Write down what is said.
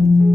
Mm-hmm.